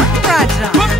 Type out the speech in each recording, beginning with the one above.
Raja.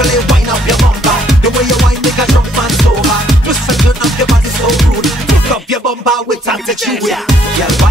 Actually, wind up your bumper. The way you wind make a drunk man sober. Twist and turn up your body so rude. Fuck up your bumper with attitude. Yeah, yeah.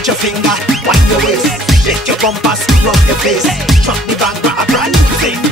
put your finger, wind your waist, shake your bumpers, rub your face, drop the bang, a brand new thing.